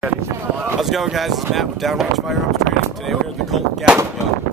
How's it going, guys? It's Matt with Downrange Firearms Training. Today we're here at the Colt Gatling gun.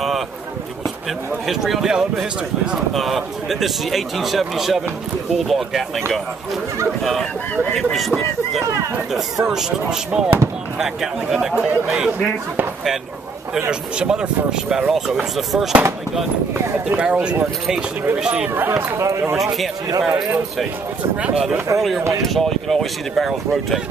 Uh, it was in history on it? Yeah, a little bit of history, please. Uh, this is the 1877 Bulldog Gatling gun. Uh, it was the, the, the first small compact Gatling gun that Colt made. And there's some other firsts about it also. It was the first gun that the barrels were encased in the receiver. In other words, you can't see the barrels rotate. Uh, the earlier ones you saw, you could always see the barrels rotate.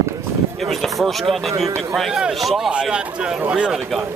It was the first gun they moved the crank to the side and the rear of the gun.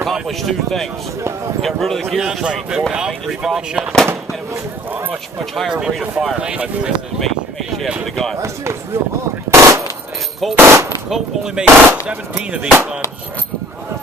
Accomplished two things. Got rid of the gear train, maintenance problems, and it was much, much higher rate of fire moving the main, main shaft of the gun. Colt, Colt only made 17 of these guns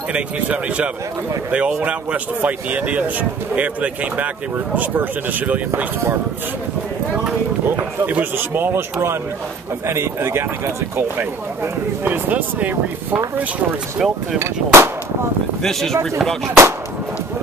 in 1877. They all went out west to fight the Indians. After they came back, they were dispersed into civilian police departments. It was the smallest run of any of the Gatling guns that Colt made. Is this a refurbished or it's built the original? This is reproduction.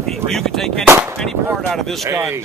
You can take any any part out of this gun, and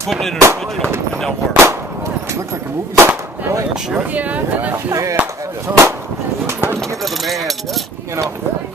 put it in an original, and they'll work. Looks like a movie star. Yeah, and then Yeah. I'd give it a man, you know.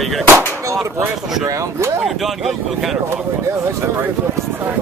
Okay, you're gonna put a little bit of brass on the ground. Yeah. When you're done, you go, go counterclockwise. Yeah, that's that right.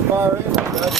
Fire. That's...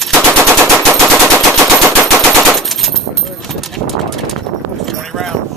Twenty rounds.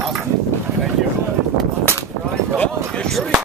Awesome. Thank you. Well, yeah.